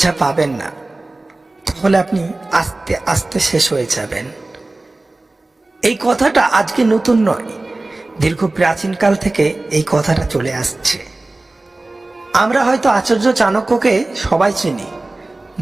লজ্জা পাবেন না, তাহলে আপনি আস্তে আস্তে শেষ হয়ে যাবেন। এই কথাটা আজকে নতুন নয়, দীর্ঘ প্রাচীনকাল থেকে এই কথাটা চলে আসছে। আমরা হয়তো আচার্য চাণক্যকে সবাই চিনি,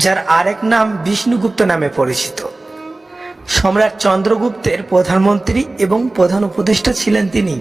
যার আরেক নাম বিষ্ণুগুপ্ত নামে পরিচিত। সম্রাট চন্দ্রগুপ্তের প্রধানমন্ত্রী এবং প্রধান উপদেষ্টা ছিলেন তিনি।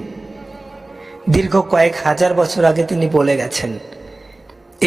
দীর্ঘ কয়েক হাজার বছর আগে তিনি বলে গেছেন,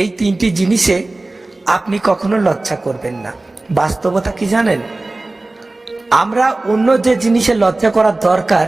এই তিনটি জিনিসে আপনি কখনো লজ্জা করবেন না। বাস্তবতা কি জানেন? আমরা অন্য যে জিনিসে লজ্জা করার দরকার,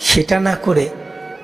সেটা না করে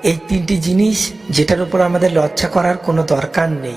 এই তিনটি জিনিস যেটার উপর আমাদের লজ্জা করার কোনো দরকার নেই।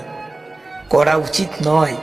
করা উচিত নয়।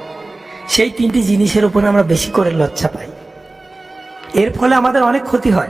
সেই তিনটি জিনিসের উপর আমরা বেশি করে লজ্জা পাই। এর ফলে আমাদের অনেক ক্ষতি হয়।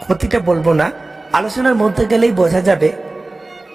ক্ষতিটা বলব না। আলোচনার মধ্যে গেলেই বোঝা যাবে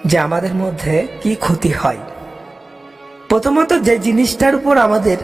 যে আমাদের মধ্যে কি ক্ষতি হয়। প্রথমত যে জিনিসটার উপর আমাদের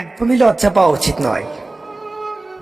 একদমই লজ্জা পাওয়া উচিত নয়,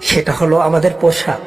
সেটা হলো আমাদের পোশাক।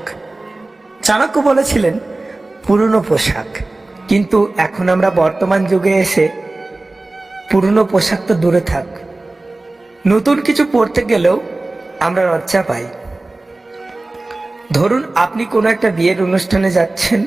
চাণক্য বলেছিলেন, পুরনো পোশাক। কিন্তু এখন আমরা বর্তমান যুগে এসে পুরনো পোশাক তো দূরে থাক। নতুন কিছু পড়তে গেলেও আমরা লজ্জা পাই। ধরুন আপনি কোনো একটা বিয়ের অনুষ্ঠানে যাচ্ছেন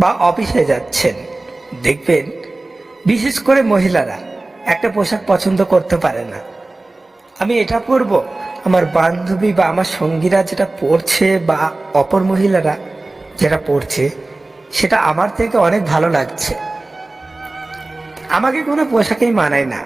বা অফিসে যাচ্ছেন, দেখবেন বিশেষ করে মহিলারা একটা পোশাক পছন্দ করতে পারে না। আমি এটা পরবো। আমার বান্ধবী বা আমার সঙ্গীরা যেটা পরছে বা অপর মহিলারা যেটা পরছে, সেটা আমার থেকে অনেক ভালো লাগছে। আমাকে কোনো পোশাকেই মানায় না।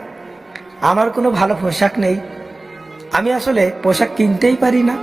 আমার কোনো ভালো পোশাক নেই। আমি আসলে পোশাক কিনতেই পারি না।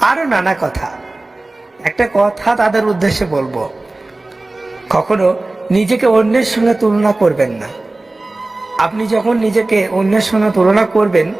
আরও নানা কথা। একটা কথা তাদের উদ্দেশ্যে বলব। কখনো নিজেকে অন্যের সঙ্গে তুলনা করবেন না। আপনি যখন নিজেকে অন্যের সঙ্গে তুলনা করবেন,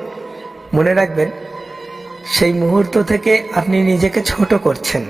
মনে রাখবেন, সেই মুহূর্ত থেকে আপনি নিজেকে ছোট করছেন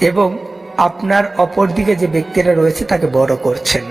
এবং আপনার অপর দিকে যে ব্যক্তিরা রয়েছে তাকে বড় করছেন।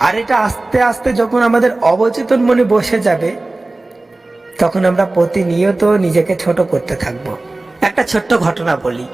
আর এটা আস্তে আস্তে যখন আমাদের অবচেতন মনে বসে যাবে, তখন আমরা প্রতিনিয়ত নিজেকে ছোট করতে থাকব। একটা ছোট্ট ঘটনা বলি।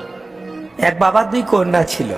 এক বাবার দুই কন্যা ছিল।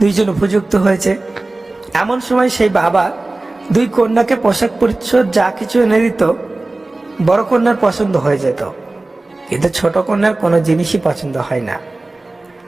দুইজন উপযুক্ত হয়েছে। এমন সময় সেই বাবা দুই কন্যাকে পোশাক পরিচ্ছদ যা কিছু এনে দিত, বড় কন্যার পছন্দ হয়ে যেত। কিন্তু ছোট কন্যার কোনো জিনিসই পছন্দ হয় না।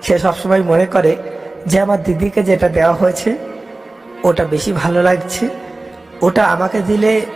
সে সবসময় মনে করে যে আমার দিদিকে যেটা দেওয়া হয়েছে, ওটা বেশি ভালো লাগছে, ওটা আমাকে দিলে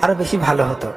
আরও বেশি ভালো হতো।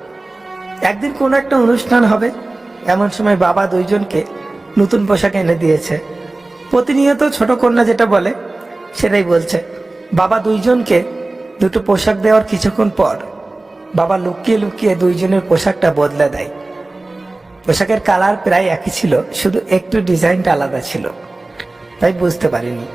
একদিন কোনো একটা অনুষ্ঠান হবে, এমন সময় বাবা দুইজনকে নতুন পোশাক এনে দিয়েছে। প্রতিনিয়ত ছোট কন্যা যেটা বলে, সেটাই বলছে। বাবা দুইজনকে দুটো পোশাক দেওয়ার কিছুক্ষণ পর বাবা লুকিয়ে লুকিয়ে দুইজনের পোশাকটা বদলে দেয়। পোশাকের কালার প্রায় একই ছিল, শুধু একটু ডিজাইনটা আলাদা ছিল। তাই বুঝতে পারিনি।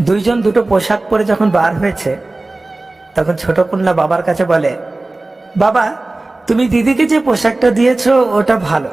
দুইজন দুটো পোশাক পরে যখন বার হয়েছে, তখন ছোট কন্যা বাবার কাছে বলে, বাবা, তুমি দিদিকে যে পোশাকটা দিয়েছ, ওটা ভালো।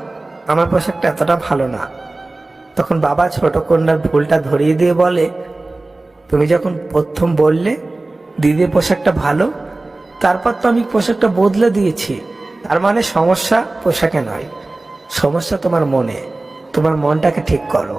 আমার পোশাকটা এতটা ভালো না। তখন বাবা ছোট কন্যার ভুলটা ধরিয়ে দিয়ে বলে, তুমি যখন প্রথম বললে দিদির পোশাকটা ভালো, তারপর তো আমি পোশাকটা বদলে দিয়েছি। তার মানে সমস্যা পোশাকে নয়, সমস্যা তোমার মনে। তোমার মনটাকে ঠিক করো।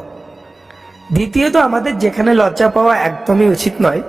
দ্বিতীয়ত, আমাদের যেখানে লজ্জা পাওয়া একদমই উচিত নয়,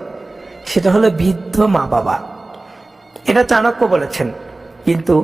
সেটা হলো বৃদ্ধ মা বাবা এটা চাণক্য বলেছেন, কিন্তু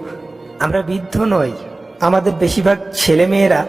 আমরা বৃদ্ধ নই। আমাদের বেশিরভাগ ছেলে মেয়েরা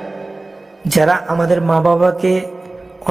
যারা আমাদের মা বাবাকে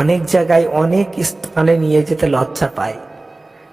অনেক জায়গায় অনেক স্থানে নিয়ে যেতে লজ্জা পায়।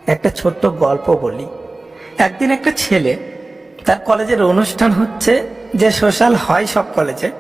একটা ছোট্ট গল্প বলি। একদিন একটা ছেলে, তার কলেজের অনুষ্ঠান হচ্ছে যে সোশ্যাল হয় সব কলেজে।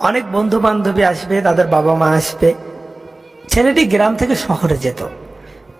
অনেক বন্ধু বান্ধবী আসবে, তাদের বাবা মা আসবে। ছেলেটি গ্রাম থেকে শহরে যেত।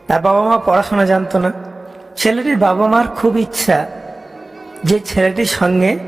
তার বাবা মা পড়াশোনা জানতো না। ছেলেটির বাবা মার খুব ইচ্ছা যে ছেলেটির সঙ্গে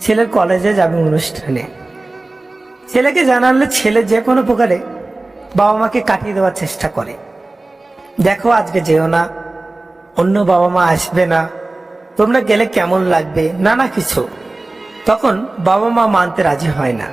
ছেলের কলেজে যাবে অনুষ্ঠানে। ছেলেকে জানালে ছেলে যে কোনো প্রকারে বাবা মাকে কাটিয়ে দেওয়ার চেষ্টা করে। দেখো, আজকে যেও না। অন্য বাবা মা আসবে না। তোমরা গেলে কেমন লাগবে? নানা কিছু। তখন বাবা মা মানতে রাজি হয় না।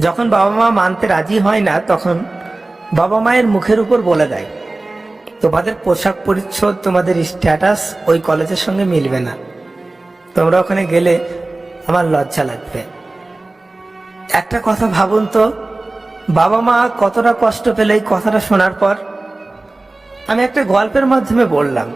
যখন বাবা মা মানতে রাজি হয় না, তখন বাবা মায়ের মুখের উপর বলে দেয়, তোমাদের পোশাক পরিচ্ছদ, তোমাদের স্ট্যাটাস ওই কলেজের সঙ্গে মিলবে না। তোমরা ওখানে গেলে আমার লজ্জা লাগবে। একটা কথা ভাবুন তো, বাবা মা কতটা কষ্ট পেলে এই কথাটা শোনার পর। আমি একটা গল্পের মাধ্যমে বললাম,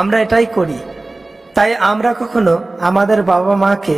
আমরা এটাই করি। তাই আমরা কখনো আমাদের বাবা মাকে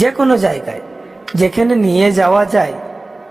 যে কোনো জায়গায়, যেখানে নিয়ে যাওয়া যায়,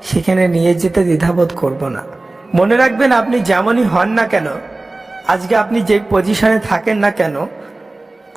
সেখানে নিয়ে যেতে দ্বিধাবোধ করব না। মনে রাখবেন, আপনি যেমনই হন না কেন, আজকে আপনি যে পজিশনে থাকেন না কেন,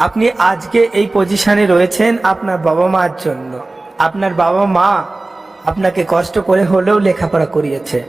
আপনি আজকে এই পজিশনে রয়েছেন আপনার বাবা মার জন্য। আপনার বাবা মা আপনাকে কষ্ট করে হলেও লেখাপড়া করিয়েছে।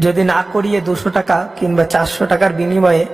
যদি না করিয়ে দুশো টাকা কিংবা চারশো টাকার বিনিময়ে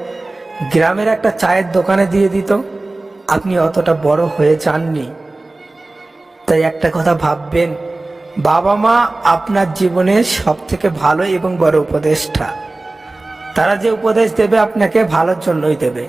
গ্রামের একটা চায়ের দোকানে দিয়ে দিত, আপনি অতটা বড় হয়ে যাননি। তাই একটা কথা ভাববেন, বাবা মা আপনার জীবনের সব থেকে ভালো এবং বড় উপদেষ্টা। তারা যে উপদেশ দেবে আপনাকে ভালোর জন্যই দেবে।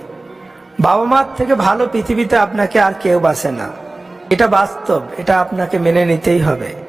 বাবা মার থেকে ভালো পৃথিবীতে আপনাকে আর কেউ বাসে না। এটা বাস্তব, এটা আপনাকে মেনে নিতেই হবে।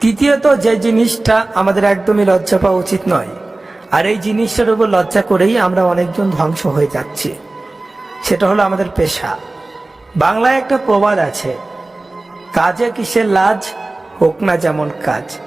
তৃতীয়ত, যে জিনিসটা আমাদের একদমই লজ্জা পাওয়া উচিত নয়। আর এই জিনিসটার উপর লজ্জা করেই আমরা অনেকজন ধ্বংস হয়ে যাচ্ছি। সেটা হলো আমাদের পেশা। বাংলায় একটা প্রবাদ আছে, কাজে কিসের লাজ, হোক না যেমন কাজ।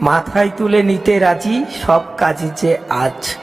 মাথায় তুলে নিতে রাজি, সব কাজই যে আজ।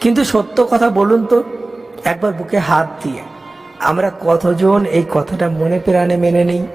কিন্তু সত্য কথা বলুন তো, একবার বুকে হাত দিয়ে। আমরা কতজন এই কথাটা মনে প্রাণে মেনে নেই?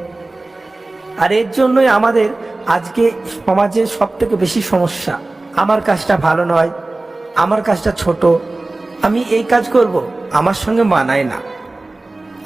আর এর জন্যই আমাদের আজকে সমাজে সব থেকে বেশি সমস্যা। আমার কাজটা ভালো নয়, আমার কাজটা ছোট। আমি এই কাজ করব, আমার সঙ্গে মানায় না।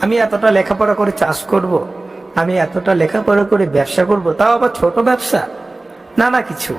আমি এতটা লেখাপড়া করে চাষ করব। আমি এতটা লেখাপড়া করে ব্যবসা করব, তাও আবার ছোট ব্যবসা? না না, কিছু।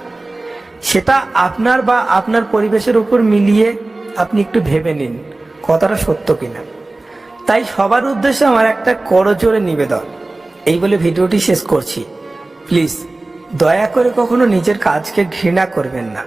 সেটা আপনার বা আপনার পরিবেশের উপর মিলিয়ে আপনি একটু ভেবে নিন, কথাটা সত্য কিনা। তাই সবার উদ্দেশ্যে আমার একটা করজোরে নিবেদন। এই বলে ভিডিওটি শেষ করছি। প্লিজ দয়া করে কখনো নিজের কাজকে ঘৃণা করবেন না।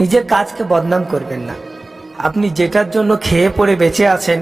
নিজের কাজকে বদনাম করবেন না। আপনি যেটার জন্য খেয়ে পড়ে বেঁচে আছেন,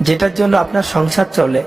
যেটার জন্য আপনার সংসার চলে